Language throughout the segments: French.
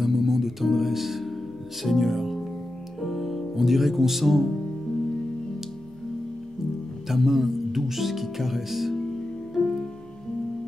Un moment de tendresse, Seigneur, on dirait qu'on sent ta main douce qui caresse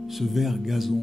ce vert gazon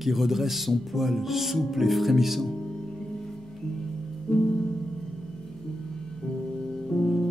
qui redresse son poil souple et frémissant.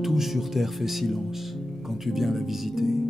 Tout sur terre fait silence quand tu viens la visiter.